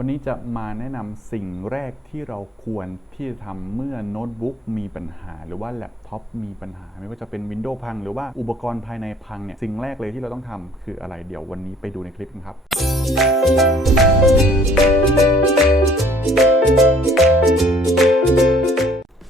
วันนี้จะมาแนะนำสิ่งแรกที่เราควรที่จะทำเมื่อโน้ตบุ๊กมีปัญหา หรือว่าแล็ปท็อปมีปัญหา ไม่ว่าจะเป็นวินโดว์พัง หรือว่าอุปกรณ์ภายในพังเนี่ย สิ่งแรกเลยที่เราต้องทำคืออะไร เดี๋ยววันนี้ไปดูในคลิปกันครับ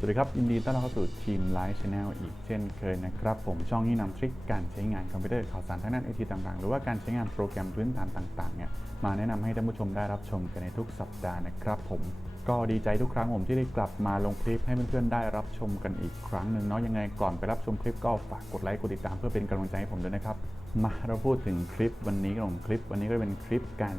สวัสดีครับยินดีต้อนรับเข้าสู่ทีมไลฟ์ช n แนลอีกเช่นเคยนะครับ ผมช่องที่นำทริคการใช้งานคอมพิวเตอร์ข่าวสารทางด้านไอทีต่างๆ หรือว่าการใช้งานโปรแกรมพื้นฐานต่างๆเนี่ยมาแนะนำให้ท่านผู้ชมได้รับชมกันในทุกสัปดาห์นะครับผมก็ดีใจทุกครั้งผมที่ได้กลับมาลงคลิปให้เพื่อนๆได้รับชมกันอีกครั้งหนึ่งเนาะยังไงก่อนไปรับชมคลิปก็ฝากกดไลค์กดติดตามเพื่อเป็นกำลังใจให้ผมด้วยนะครับมาเราพูดถึงคลิปวันนี้กันของคลิป วันนี้ก็เป็นคลิปการ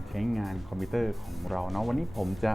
ใช้งานคอมพิวเตอร์ของเราเนาะวันนี้ผมจะ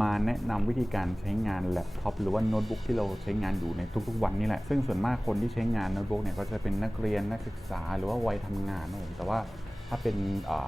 มาแนะนำวิธีการใช้งานแล็ปท็อปหรือว่าโน้ตบุ๊กที่เราใช้งานอยู่ในทุกๆ วันนี่แหละ ซึ่งส่วนมากคนที่ใช้งานโน้ตบุ๊กเนี่ยก็จะเป็นนักเรียนนักศึกษาหรือว่าวัยทำงานนะผมแต่ว่าถ้าเป็น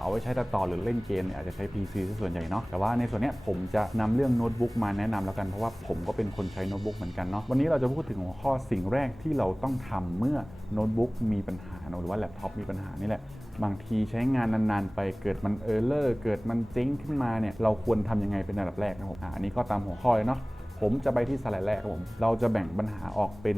เอาไว้ใช้ตัดต่อหรือเล่นเกมเนี่ยอาจจะใช้ PC ซะส่วนใหญ่เนาะแต่ว่าในส่วนเนี้ยผมจะนำเรื่องโน้ตบุ๊กมาแนะนำแล้วกันเพราะว่าผมก็เป็นคนใช้โน้ตบุ๊กเหมือนกันเนาะวันนี้เราจะพูดถึงหัวข้อสิ่งแรกที่เราต้องทำเมื่อโน้ตบุ๊กมีปัญหาหรือว่าแล็ปท็อปมีปัญหานี่แหละ บางทีใช้งานนานๆ ไปเกิดมันเออร์เลอร์เกิดมันเจ๊งขึ้นมาเนี่ยเราควรทำยังไงเป็นอันดับแรกนะครับอ่าอันนี้ก็ตามหัวข้อเลยเนาะ ผมจะไปที่สไลด์แรกครับผม เราจะแบ่งปัญหาออกเป็น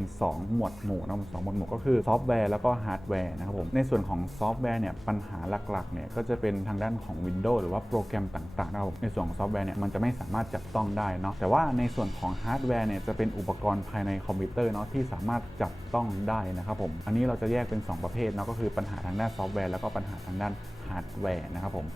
2 หมวดหมู่นะครับสองหมวดหมู่ก็คือซอฟต์แวร์แล้วก็ฮาร์ดแวร์นะครับผม ในส่วนของซอฟต์แวร์เนี่ยปัญหาหลักๆเนี่ยก็จะเป็นทางด้านของ Windows หรือว่าโปรแกรมต่างๆนะครับผมในส่วนของซอฟต์แวร์เนี่ยมันจะไม่สามารถจับต้องได้เนาะ แต่ว่าในส่วนของฮาร์ดแวร์เนี่ยจะเป็นอุปกรณ์ภายในคอมพิวเตอร์เนาะที่สามารถจับต้องได้นะครับผม อันนี้เราจะแยกเป็น 2 ประเภทเนาะก็คือปัญหาทางด้านซอฟต์แวร์แล้วก็ปัญหาทางด้านฮาร์ดแวร์นะครับผม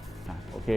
โอเค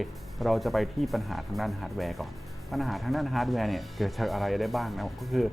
เราจะไปที่ปัญหาทางด้านฮาร์ดแวร์ก่อน ปัญหาทางด้านฮาร์ดแวร์เนี่ยเกิดจากอะไรได้บ้างนะผมก็คือ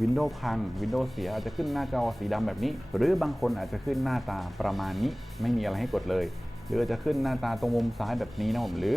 วินโดว์พังวินโดว์เสียอาจจะขึ้นหน้าจอสีดำแบบนี้ หรือบางคนอาจจะขึ้นหน้าตาประมาณนี้ ไม่มีอะไรให้กดเลย หรืออาจจะขึ้นหน้าตาตรงมุมซ้ายแบบนี้นะผมหรือ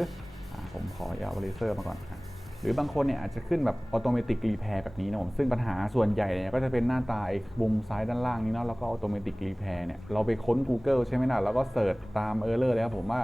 อผมขอเอาเลเซอร์มาก่อนครับหรือบางคนเนี่ยอาจจะขึ้นแบบอัตโนมัติรีแพร์แบบนี้นะผมซึ่งปัญหาส่วนใหญ่เนี่ยก็จะเป็นหน้าตาไอ้มุมซ้ายด้านล่างนี้เนาะแล้วก็อัตโนมัติรีแพร์เนี่ยเราไปค้น Google ใช่ไหมนะแล้วก็เสิร์ชตามเออร์เลอร์เลยครับผมว่า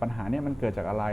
ปัญหาเนี่ยมันเกิดจากอะไร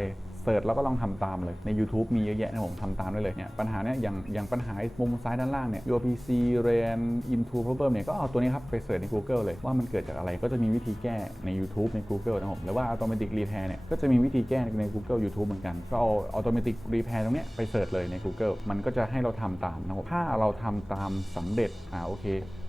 เสิร์ชแล้วก็ลองทำตามเลยใน YouTube มีเยอะแยะนะผมทำตามได้เลยเนี่ยปัญหาเนี่ยอย่างอย่างปัญหามุมซ้ายด้านล่างเนี่ย UPC RAN into problem เนี่ยก็เอาตัวนี้ครับไปเสิร์ชใน Google เลยว่ามันเกิดจากอะไรก็จะมีวิธีแก้ใน YouTube ใน Google นะผมหรือว่า automatic repair เนี่ยก็จะมีวิธีแก้ใน Google YouTube เหมือนกัน ก็เอา automatic repair ตรงเนี้ยไปเสิร์ชเลยใน Google มันก็จะให้เราทำตามนะครับถ้าเราทำตามสำเร็จอ่าโอเค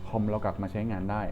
คอมเรากลับมาใช้งานได้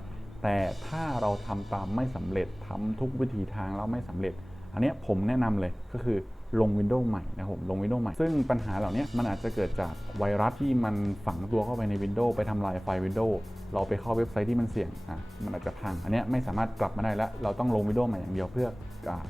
แต่ถ้าเราทำตามไม่สำเร็จทำทุกวิธีทางแล้วไม่สำเร็จ อันเนี้ยผมแนะนำเลยก็คือลง Windows ใหม่นะผมลง Windows ใหม่ ซึ่งปัญหาเหล่านี้มันอาจจะเกิดจากไวรัสที่มันฝังตัวเข้าไปใน Windows ไปทำลายไฟล์ Windows เราไปเข้าเว็บไซต์ที่มันเสี่ยงอะมันอาจจะพัง อันเนี้ยไม่สามารถกลับมาได้แล้ว เราต้องลง Windows ใหม่อย่างเดียวเพื่อ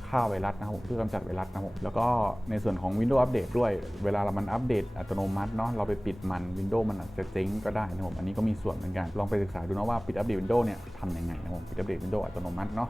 ฆ่าไวรัสนะครับผมเพื่อกำจัดไวรัสนะครับผมแล้วก็ในส่วนของ Windows อัปเดตด้วย เวลาเรามันอัปเดตอัตโนมัติเนาะเราไปปิดมัน Windows มันอาจจะเจ๊งก็ได้นะครับผมอันนี้ก็มีส่วนเหมือนกันลองไปศึกษาดูนะว่าปิดอัปเดต Windows เนี่ยทำยังไงนะครับผมปิดอัปเดต Windows อัตโนมัติเนาะ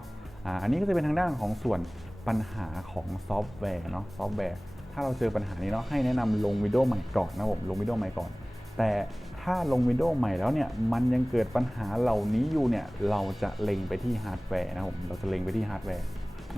อันนี้ก็จะเป็นทางด้านของส่วน ปัญหาของซอฟต์แวร์เนาะซอฟต์แวร์ถ้าเราเจอปัญหานี้เนาะให้แนะนำลง Windows ใหม่ก่อนนะผมลง Windows ใหม่ก่อน แต่ถ้าลง Windows ใหม่แล้วเนี่ยมันยังเกิดปัญหาเหล่านี้อยู่เนี่ยเราจะเล็งไปที่ฮาร์ดแวร์นะผมเราจะเล็งไปที่ฮาร์ดแวร์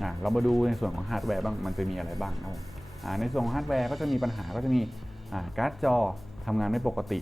อ่าเรามาดูในส่วนของฮาร์ดแวร์บ้างมันจะมีอะไรบ้างนะผมอ่าในส่วนของฮาร์ดแวร์ก็จะมีปัญหาก็จะมีอ่าการ์ดจอทำงานไม่ปกติ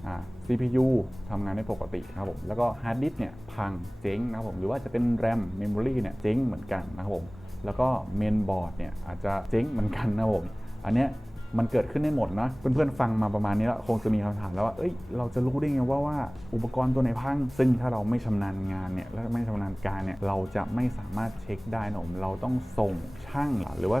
อ่า CPU ทำงานไม่ปกตินะครับผม แล้วก็ฮาร์ดดิสก์เนี่ยพังเจ๊งนะครับผม หรือว่าจะเป็น RAM Memory เนี่ยเจ๊งเหมือนกันนะครับผม แล้วก็เมนบอร์ดเนี่ยอาจจะเจ๊งเหมือนกันนะผมอันเนี้ยมันเกิดขึ้นได้หมดนะเพื่อนๆฟังมาประมาณนี้แล้วคงจะมีคำถามแล้วว่าเอ้ยเราจะรู้ได้ไงว่าว่าอุปกรณ์ตัวไหนพัง ซึ่งถ้าเราไม่ชำนาญงานเนี่ยและไม่ชำนาญการเนี่ยเราจะไม่สามารถเช็คได้นะผมเราต้องส่งช่าง หรือว่า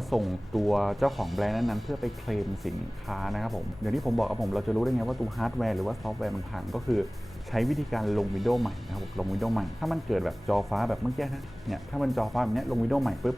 ส่งตัวเจ้าของแบรนด์นั้นๆเพื่อไปเคลมสินค้านะครับผมอย่างที่ผมบอกกับผมเราจะรู้ได้ไงว่าตัวฮาร์ดแวร์หรือว่าซอฟต์แวร์มันพังก็คือใช้วิธีการลงวิดีโอใหม่นะครับลงวิดีโอใหม่ ถ้ามันเกิดแบบจอฟ้าแบบเมื่อกี้นะเนี่ยถ้ามันจอฟ้าแบบเนี้ลงวิดีโอใหม่ปุ๊บ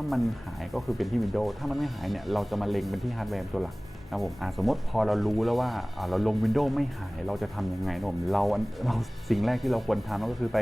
ถ้ามันหายก็คือเป็นที่วินโดว์ถ้ามันไม่หายเนี่ยเราจะมาเล็งเป็นที่ฮาร์ดแวร์ตัวหลักนะครับผมอ่าสมมติพอเรารู้แล้วว่าอ่าเราลงวินโดว์ไม่หายเราจะทำยังไงนะผมเราเราสิ่งแรกที่เราควรทำก็คือไป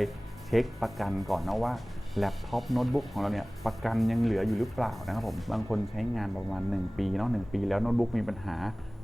เช็คประกันก่อนนะว่าแล็ปท็อปโน้ตบุ๊กของเราเนี่ยประกันยังเหลืออยู่หรือเปล่านะครับผมบางคนใช้งานประมาณ 1 ปีเนาะหปี แล้วโน้ตบุ๊กมีปัญหา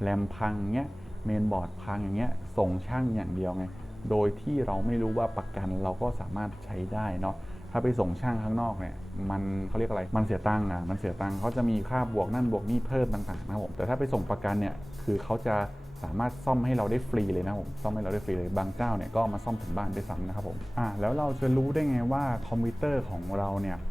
แรมพังเงี้ยเมนบอร์ดพังอย่างเงี้ยส่งช่างอย่างเดียวไงโดยที่เราไม่รู้ว่าประกันเราก็สามารถใช้ได้เนาะ ถ้าไปส่งช่างข้างนอกเนี่ยมันเขาเรียกอะไรมันเสียตังค์อะมันเสียตังค์เขาจะมีค่าบวกนั่นบวกนี่เพิ่มต่างๆนะครับผมแต่ถ้าไปส่งประกันเนี่ยคือเขาจะ สามารถซ่อมให้เราได้ฟรีเลยนะผมซ่อมให้เราได้ฟรีเลยบางเจ้าเนี่ยก็มาซ่อมถึงบ้านด้วยซ้ำนะครับผมอ่าแล้วเราจะรู้ได้ไงว่าคอมพิวเตอร์ของเราเนี่ย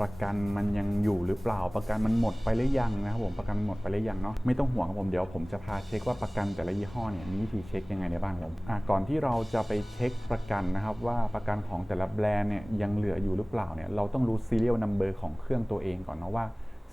ประกันมันยังอยู่หรือเปล่าประกันมันหมดไปหรือยังนะครับผมประกันหมดไปหรือยังเนาะไม่ต้องห่วงครับผมเดี๋ยวผมจะพาเช็คว่าประกันแต่ละยี่ห้อเนี่ยมีวิธีเช็คยังไงได้บ้างผมอ่าก่อนที่เราจะไปเช็คประกันนะครับว่าประกันของแต่ละแบรนด์เนี่ยยังเหลืออยู่หรือเปล่าเนี่ยเราต้องรู้ serial number ของเครื่องตัวเองก่อนเนาะว่า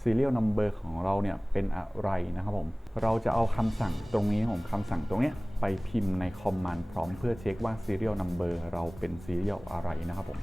serial number ของเราเนี่ยเป็นอะไรนะครับผม เราจะเอาคำสั่งตรงนี้ผมคำสั่งตรงนี้ไปพิมพ์ใน command พร้อมเพื่อเช็คว่า serial number เราเป็น serial อะไรนะครับผม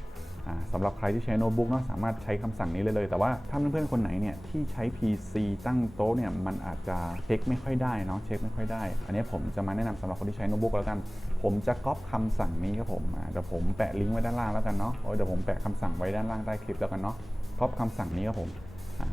สำหรับใครที่ใช้โน้ตบุ๊กเนาะสามารถใช้คำสั่งนี้เลยเลย แต่ว่าถ้าเพื่อนๆคนไหนเนี่ยที่ใช้ PC ตั้งโต๊ะเนี่ยมันอาจจะเช็คไม่ค่อยได้เนาะเช็คไม่ค่อยได้ อันนี้ผมจะมาแนะนำสำหรับคนที่ใช้โน้ตบุ๊กแล้วกัน ผมจะก๊อปคำสั่งนี้ครับผมเดี๋ยวผมแปะลิงก์ไว้ด้านล่างแล้วกันเนาะเดี๋ยวผมแปะคำสั่งไว้ด้านล่างใต้คลิปแล้วกันเนาะก๊อปคำสั่งนี้ครับผม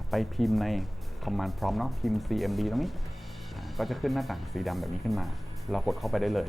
ไปพิมพ์ใน command prompt เนาะพิมพ์ cmd ตรงนี้ ก็จะขึ้นหน้าต่างสีดำแบบนี้ขึ้นมา เรากดเข้าไปได้เลย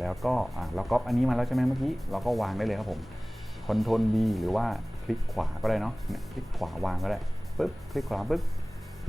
แล้วก็เราก๊อปอันนี้มาแล้วใช่ไหมเมื่อกี้ เราก็วางได้เลยครับผม Ctrl D หรือว่าคลิกขวาก็ได้เนาะเนี่ยคลิกขวาวางก็ได้ปึ๊บคลิกขวาปึ๊บ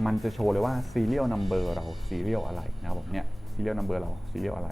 มันจะโชว์เลยว่า serial number เรา serial อะไรนะครับผมเนี่ย serial number เรา serial อะไร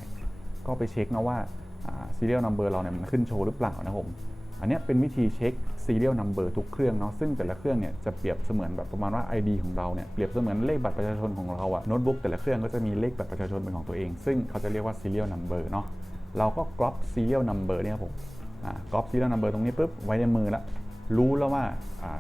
ก็ไปเช็คนะว่าอ่า serial number เราเนี่ยมันขึ้นโชว์หรือเปล่านะครับผม อันนี้เป็นวิธีเช็ค serial number ทุกเครื่องเนาะซึ่งแต่ละเครื่องเนี่ยจะเปรียบเสมือนแบบประมาณว่า ID ของเราเนี่ยเปรียบเสมือนเลขบัตรประชาชนของเราอะโน้ตบุ๊กแต่ละเครื่องก็จะมีเลขบัตรประชาชนเป็นของตัวเอง ซึ่งเขาจะเรียกว่า serial number เนาะเราก็ crop serial number เนี่ยครับผมอ่า crop serial number ตรงนี้ปุ๊บไว้ในมือละรู้แล้วว่า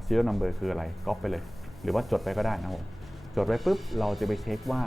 serial number คืออะไร crop ไปเลย หรือว่าจดไปก็ได้นะผมจดไว้ปุ๊บเราจะไปเช็คว่า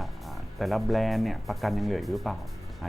แต่ละแบรนด์เนี่ยประกันยังเหลืออยู่หรือเปล่า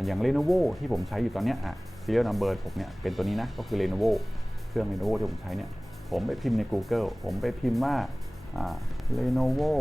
อย่าง Lenovo ที่ผมใช้อยู่ตอนนี้ serial number ผมเนี่ยเป็นตัวนี้นะก็คือ Lenovo เครื่อง Lenovo ที่ผมใช้เนี่ย ผมไปพิมพ์ใน Google ผมไปพิมพ์ว่า Lenovo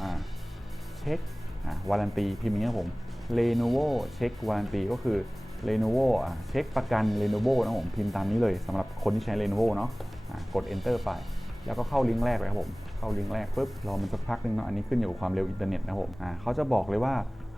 อ่าเช็คอ่าวารันตีพิมพ์อย่างนี้ครับผม Lenovo เช็ควารันตีก็คือ Lenovo อ่าเช็คประกัน Lenovo นะผมพิมพ์ตามนี้เลยสำหรับคนที่ใช้ Lenovo เนาะอ่ากด enter ไป แล้วก็เข้าลิงก์แรกเลยครับผม เข้าลิงก์แรกปุ๊บรอมันสักพักนึงเนาะอันนี้ขึ้นอยู่กับความเร็วอินเทอร์เน็ตนะครับผมอ่าเขาจะบอกเลยว่า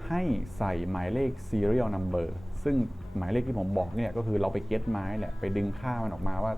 ให้ใส่หมายเลข serial number ซึ่ง หมายเลขที่ผมบอกเนี่ยก็คือเราไปเก็ตไม้แหละไปดึงค่ามันออกมาว่า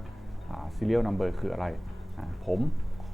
serial number คืออะไรอ่าผม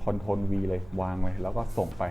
Ctrl V เลยวางไว้แล้วก็ส่งไป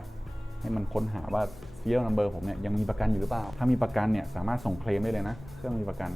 ให้มันค้นหาว่า serial number ผมเนี่ยยังมีประกันอยู่หรือเปล่า ถ้ามีประกันเนี่ยสามารถส่งเคลมได้เลยนะ เครื่องมีประกัน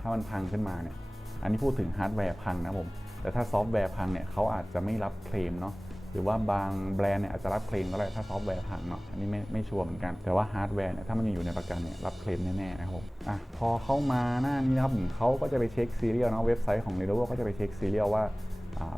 ถ้ามันพังขึ้นมาเนี่ย อันนี้พูดถึงฮาร์ดแวร์พังนะผม แต่ถ้าซอฟต์แวร์พังเนี่ยเขาอาจจะไม่รับเคลมเนาะ หรือว่าบางแบรนด์เนี่ยอาจจะรับเคลมก็ได้ถ้าซอฟต์แวร์พังเนาะอันนี้ไม่ไม่ชัวร์เหมือนกัน แต่ว่าฮาร์ดแวร์เนี่ยถ้ามันยังอยู่ในประกันเนี่ยรับเคลมแน่ๆนะครับอะพอเข้ามาหน้านี้นะครับผมเขาก็จะไปเช็คซีเรียลเนาะเว็บไซต์ของ Lenovo ก็จะไปเช็คซีเรียลว่า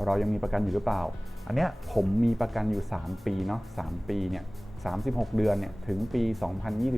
เรายังมีประกันอยู่หรือเปล่า อันเนี้ยผมมีประกันอยู่ 3 ปีเนาะ3ปีเนี่ย36 เดือนเนี่ยถึงปี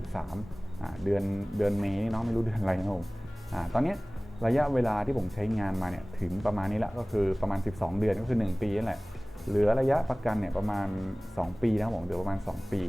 2023อ่าเดือนเดือนเมษเนาะไม่รู้เดือนอะไรนะครับผมอ่าตอนเนี้ยระยะเวลาที่ผมใช้งานมาเนี่ยถึงประมาณนี้ละก็คือประมาณ 12 เดือนก็คือ 1 ปีนั่นแหละ เหลือระยะประกันเนี่ยประมาณ 2 ปีนะครับผมเหลือประมาณ 2 ปี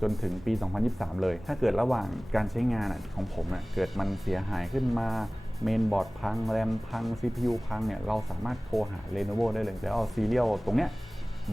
จนถึงปี 2023 เลย ถ้าเกิดระหว่างการใช้งานของผมเน่ยเกิดมันเสียหายขึ้นมาเมนบอร์ดพัง แรมพัง CPU พังเนี่ยเราสามารถโทรหา Lenovo ได้เลย แล้วเอาซีเรียลตรงเนี้ย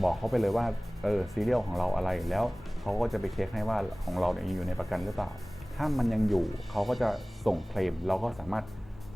บอกเขาไปเลยว่าเออซีเรียลของเราอะไรแล้วเขาก็จะไปเช็คให้ว่าของเราเนี่ยยังอยู่ในประกันหรือเปล่า ถ้ามันยังอยู่เขาก็จะส่งเคลม เราก็สามารถ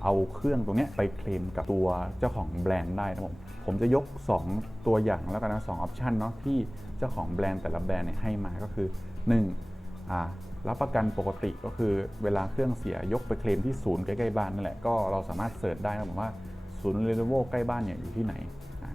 เอาเครื่องตรงเนี้ยไปเคลมกับตัวเจ้าของแบรนด์ได้นะผม ผมจะยก 2 ตัวอย่างแล้วกันนะสองออปชันเนาะที่เจ้าของแบรนด์แต่ละแบรนด์เนี่ยให้มาก็คือ 1. อ่ารับประกันปกติก็คือเวลาเครื่องเสียยกไปเคลมที่ศูนย์ใกล้ๆบ้านนั่นแหละก็เราสามารถเสิร์ชได้นะผมว่าศูนย์ Lenovo ใกล้บ้านเนี่ยอยู่ที่ไหน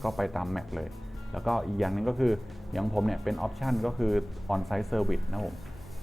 ก็ไปตามแมปเลย แล้วก็อีกอย่างนึงก็คืออย่างผมเนี่ยเป็นออปชันก็คือ on site service นะผม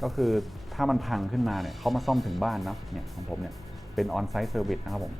ก็คือถ้ามันพังขึ้นมาเนี่ยเขามาซ่อมถึงบ้านนะเนี่ยของผมเนี่ยเป็น on site service นะครับผม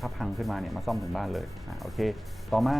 ถ้าพังขึ้นมาเนี่ยมาซ่อมถึงบ้านเลยอโอเค ต่อมา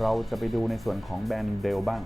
เราจะไปดูในส่วนของแบรนด์เดลบ้าง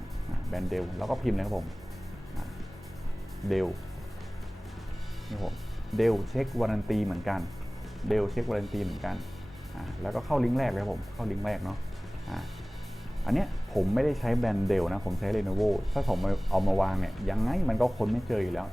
แบรนด์เดลแล้วก็พิมพ์นะครับผมเดลนี่ผมเดลเช็ควารันตีเหมือนกันเดลเช็ควารันตีเหมือนกันแล้วก็เข้าลิงก์แรกเลยครับผมเข้าลิงก์แรกเนาะอันเนี้ยผมไม่ได้ใช้แบรนด์เดลนะผมใช้ Lenovo ถ้าผมเอามาวางเนี่ยยังไงมันก็ค้นไม่เจออยู่แล้ว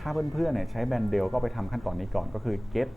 ถ้าเพื่อนๆเนี่ยใช้แบรนด์เดลก็ไปทำขั้นตอนนี้ก่อนก็คือ get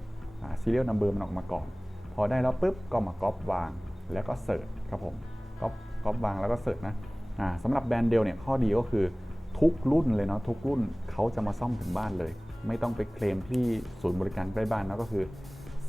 serial number มันออกมาก่อน พอได้แล้วปุ๊บก็มาก๊อปวาง แล้วก็เสิร์ชครับผมก๊อปก๊อปวางแล้วก็เสิร์ชนะอ่าสำหรับแบรนด์เดลเนี่ยข้อดีก็คือทุกรุ่นเลยเนาะทุกรุ่นเขาจะมาซ่อมถึงบ้านเลย ไม่ต้องไปเคลมที่ศูนย์บริการใกล้บ้านนะก็คือ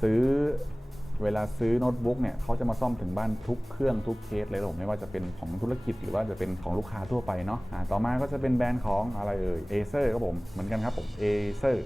ซื้อเวลาซื้อโน้ตบุ๊กเนี่ยเขาจะมาซ่อมถึงบ้านทุกเครื่องทุกเคสเลยผมไม่ว่าจะเป็นของธุรกิจหรือว่าจะเป็นของลูกค้าทั่วไปเนาะอ่าต่อมาก็จะเป็นแบรนด์ของอะไรเอ่ยเอเซอร์ครับผมเหมือนกันครับผมเอเซอร์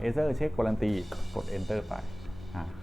เอเซอร์เช็คการันตีกด enter ไป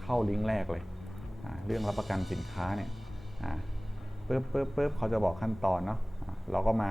เข้าลิงก์แรกเลย เรื่องรับประกันสินค้าเนี่ยปึ๊บปึ๊บปึ๊บเขาจะบอกขั้นตอนเนาะเราก็มา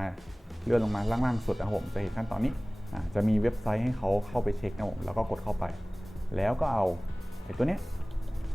เลื่อนลงมาล่างๆสุดนะผมจะเห็นขั้นตอนนี้จะมีเว็บไซต์ให้เขาเข้าไปเช็คนะผมแล้วก็กดเข้าไป แล้วก็เอาไอ้ตัวเนี้ย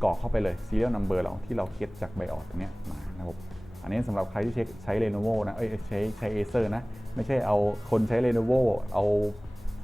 กรอกเข้าไปเลย serial number เราที่เราเก็ตจากไบออดตรงเนี้ยมานะครับผมอันนี้สำหรับใครที่เช็คใช้ Lenovo นะ เอ้ยใช้ใช้ Acer นะ ไม่ใช่เอาคนใช้ Lenovo เอา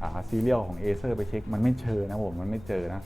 อ่า serial ของ Acer ไปเช็ค มันไม่เจอนะผม มันไม่เจอนะ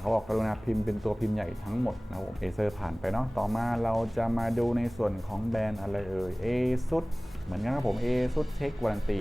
เขาบอกกรุณาพิมพ์เป็นตัวพิมพ์ใหญ่ทั้งหมดนะครับผม Acer ผ่านไปเนาะต่อมาเราจะมาดูในส่วนของแบรนด์อะไรเอ่ย ASUS เหมือนกันครับผม ASUS เช็ควารันตี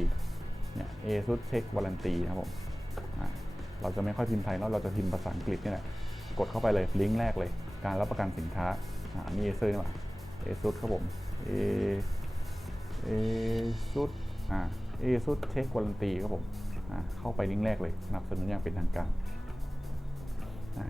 เนี่ย ASUS เช็ควารันตีนะครับผมเราจะไม่ค่อยพิมพ์ไทยแล้วเราจะพิมพ์ภาษาอังกฤษนี่แหละกดเข้าไปเลยลิงก์แรกเลย การรับประกันสินค้าอันนี้เอเซอร์นี่หว่าเอซุครับผมเอเอซุอ่าเอซุเช็คการันตีครับผมเข้าไปลิงก์แรกเลยสนับสนุนอย่างเป็นทางการ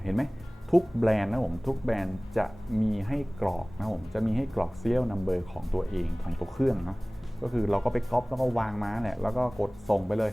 เห็นไหมทุกแบรนด์นะผมทุกแบรนด์จะมีให้กรอกนะผมจะมีให้กรอก serial number ของตัวเองของตัวเครื่องเนาะก็คือเราก็ไปก๊อปแล้วก็วางมาแหละแล้วก็กดส่งไปเลย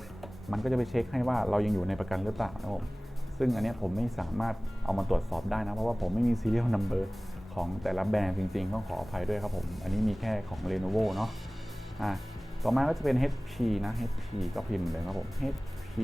มันก็จะไปเช็คให้ว่าเรายังอยู่ในประกันหรือเปล่านะผมซึ่งอันนี้ผมไม่สามารถเอามาตรวจสอบได้นะเพราะว่าผมไม่มี serial number ของแต่ละแบรนด์จริงๆต้องขออภัยด้วยครับผม อันนี้มีแค่ของ Lenovo เนาะอะต่อมาก็จะเป็น HP นะ HP ก็พิมพ์เลยครับผม HP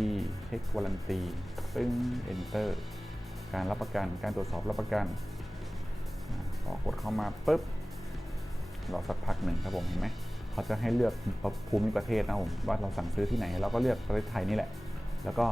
เช็ค a า a ันตีซึ่ง enter การรับประกัน การตรวจสอบรับประกันพอกดเข้ามาปุ๊บรอสักพักหนึ่งครับผมเห็นไหมเขาจะให้เลือกภูมิประเทศนะผมว่าเราสั่งซื้อที่ไหนเราก็เลือกประเทศไทยนี่แหละ แล้วก็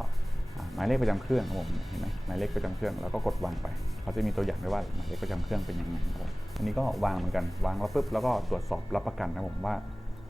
หมายเลขประจำเครื่องครับผมเห็นไหมหมายเลขประจำเครื่องแล้วก็กดวางไปเขาจะมีตัวอย่างด้วยว่าหมายเลขประจำเครื่องเป็นยังไงครับผมอันนี้ก็วางเหมือนกันวางแล้วปุ๊บแล้วก็ตรวจสอบรับประกันนะผมว่า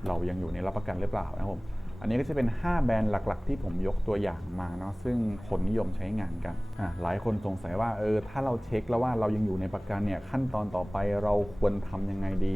เรายังอยู่ในรับประกันหรือเปล่านะครับผม อันนี้ก็จะเป็น 5 แบรนด์หลักๆ ที่ผมยกตัวอย่างมาเนาะซึ่งคนนิยมใช้งานกันอ่าหลายคนสงสัยว่าเออถ้าเราเช็คแล้วว่าเรายังอยู่ในประกันเนี่ยขั้นตอนต่อไปเราควรทำยังไงดี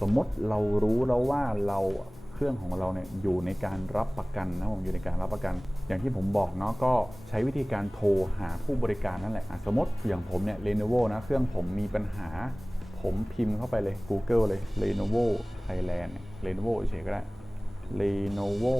สมมติเรารู้แล้วว่าเราเครื่องของเราเนี่ยอยู่ในการรับประกันนะผมอยู่ในการรับประกัน อย่างที่ผมบอกเนาะก็ใช้วิธีการโทรหาผู้บริการนั่นแหละะสมมติอย่างผมเนี่ย Lenovo นะเครื่องผมมีปัญหา ผมพิมพ์เข้าไปเลย Google เลย Lenovo Thailand Lenovo เฉยก็ได้ Lenovo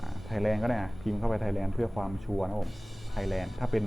อ่า Thailand ก็ได้อะพิมพ์เข้าไป Thailand เพื่อความชัวร์นะผม Thailand ถ้าเป็น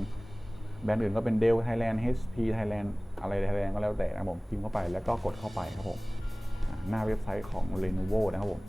แบรนด์อื่นก็เป็น Dell Thailand HP Thailand อะไร Thailand ก็แล้วแต่นะผมพิมพ์เข้าไปแล้วก็กดเข้าไปครับผมหน้าเว็บไซต์ของ Lenovo นะครับผม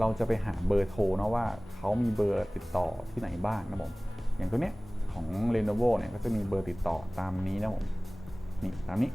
เราจะไปหาเบอร์โทรนะว่าเขามีเบอร์ติดต่อที่ไหนบ้างนะผมอย่างตัวเนี้ยของ Lenovo เนี่ยก็จะมีเบอร์ติดต่อตามนี้นะผมนี่ตามนี้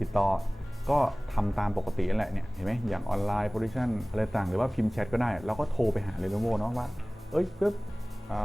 ติดต่อ ก็ทำตามปกตินั่นแหละเนี่ยเห็นไหมอย่างออนไลน์โปรดิชั่นอะไรต่างหรือว่าพิมพ์แชทก็ได้ เราก็โทรไปหา Lenovo เนาะว่าเอ้ยปึ๊บ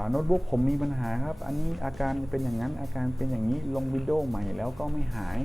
โน้ตบุ๊กผมมีปัญหาครับ อันนี้อาการเป็นอย่างนั้นอาการเป็นอย่างนี้ลงวิดีโอใหม่แล้วก็ไม่หาย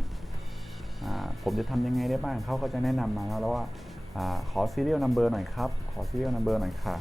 ผมจะทำยังไงได้บ้างเขาก็จะแนะนำมาแล้วว่าอาขอ serial number หน่อยครับ ขอ serial number หน่อยค่ะ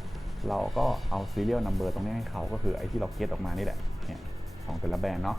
เราก็เอา serial number ตรงนี้ให้เขาก็คือไอ้ที่เราเก็ตออกมานี่แหละเนี่ยของแต่ละแบรนด์เนาะ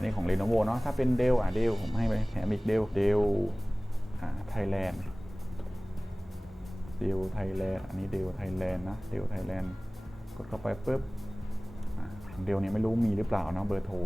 อันนี้ของ Lenovo เนาะถ้าเป็น Dell อะ Dell ผมให้ไปแถมอีก Dell Dell อ่า Thailand Dell Thailand อันนี้ Dell Thailand นะ Dell Thailand กดเข้าไปปุ๊บอ่าของ Dell เนี่ยไม่รู้มีหรือเปล่าเนาะเบอร์โทร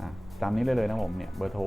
อ่าตามนี้เลยเลยนะผมเนี่ยเบอร์โทร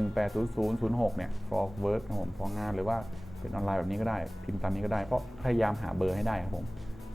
180006เนี่ย for work นะผม for งานหรือว่าเป็นออนไลน์แบบนี้ก็ได้พิมพ์ตามนี้ก็ได้ เพราะพยายามหาเบอร์ให้ได้ครับผม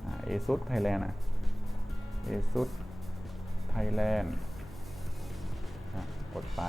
เอ่า ASUS Thailand อะ ASUS Thailand อะ กดไป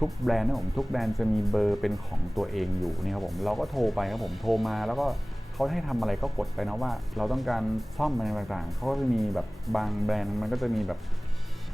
ทุกแบรนด์นะผมทุกแบรนด์จะมีเบอร์เป็นของตัวเองอยู่นี่ครับผมเราก็โทรไปครับผมโทรมาแล้วก็เขาให้ทำอะไรก็กดไปนะว่า เราต้องการซ่อมอะไรต่างๆเขาก็จะมีแบบบางแบรนด์มันก็จะมีแบบ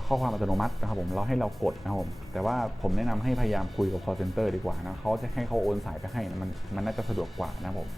ข้อความอัตโนมัตินะครับผมเราให้เรากดนะครับผมแต่ว่าผมแนะนำให้พยายามคุยกับ call center ดีกว่านะเขาจะให้เขาโอนสายไปให้มันมันน่าจะสะดวกกว่านะครับผม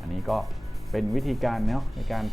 อันนี้ก็เป็นวิธีการเนาะในการ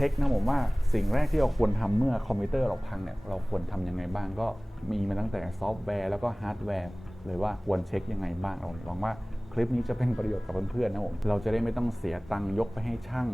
เช็คนะผมว่าสิ่งแรกที่เราควรทำเมื่อคอมพิวเตอร์เราพังเนี่ยเราควรทำยังไงบ้างก็มีมาตั้งแต่ซอฟต์แวร์แล้วก็ฮาร์ดแวร์เลยว่าควรเช็คยังไงบ้างเราหวังว่าคลิปนี้จะเป็นประโยชน์กับเพื่อนๆนะผมเราจะได้ไม่ต้องเสียตังค์ยกไปให้ช่าง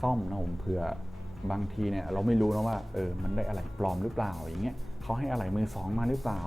ซ่อมนะผมเผื่อบางทีเนี่ยเราไม่รู้นะว่าเออมันได้อะไรปลอมหรือเปล่าอย่างเงี้ยเขาให้อะไรมือสองมาหรือเปล่า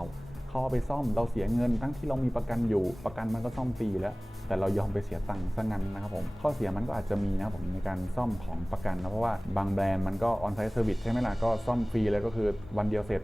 เขาเอาไปซ่อมเราเสียเงิน ทั้งที่เรามีประกันอยู่ประกันมันก็ซ่อมฟรีแล้ว แต่เรายอมไปเสียตังค์ซะงั้นนะครับผมข้อเสียมันก็อาจจะมีนะครับผมในการซ่อมของประกันนะเพราะว่าบางแบรนด์มันก็ออนไซต์เซอร์วิสใช่ไหมล่ะก็ซ่อมฟรีเลยก็คือวันเดียวเสร็จ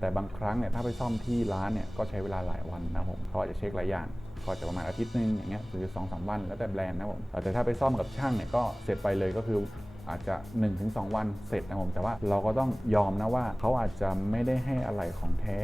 แต่บางครั้งเนี่ยถ้าไปซ่อมที่ร้านเนี่ยก็ใช้เวลาหลายวันนะครับผมเขาอาจจะเช็คหลายอย่างก็อาจจะประมาณอาทิตย์นึงอย่างเงี้ยหรือสองสามวันแล้วแต่แบรนด์นะผมแต่ถ้าไปซ่อมกับช่างเนี่ยก็เสร็จไปเลยก็คือ อาจจะ 1-2 วันเสร็จนะครับผมแต่ว่าเราก็ต้องยอมนะว่าเขาอาจจะไม่ได้ให้อะไหล่ของแท้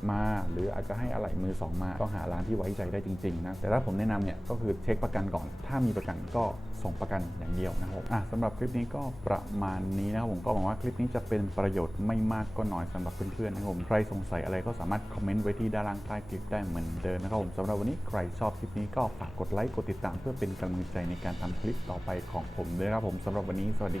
มา หรืออาจจะให้อะไหล่มือสองมาต้องหาร้านที่ไว้ใจได้จริงๆนะแต่ถ้าผมแนะนำเนี่ยก็คือเช็คประกันก่อน ถ้ามีประกันก็ส่งประกันอย่างเดียวนะครับอะสำหรับคลิปนี้ก็ประมาณนี้นะครับผมก็หวังว่าคลิปนี้จะเป็นประโยชน์ไม่มากก็น้อยสำหรับเพื่อนๆนะครับผมใครสงสัยอะไรก็สามารถคอมเมนต์ไว้ที่ด้านล่างใต้คลิปได้เหมือนเดิมนะครับผมสำหรับวันนี้ใครชอบคลิปนี้ก็ฝากกดไลค์กดติดตามเพื่อเป็นกำลังใจในการทำคลิปต่อไปของผมด้วยครับผมสำหรับวันนี้สวัสดี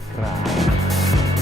ครับ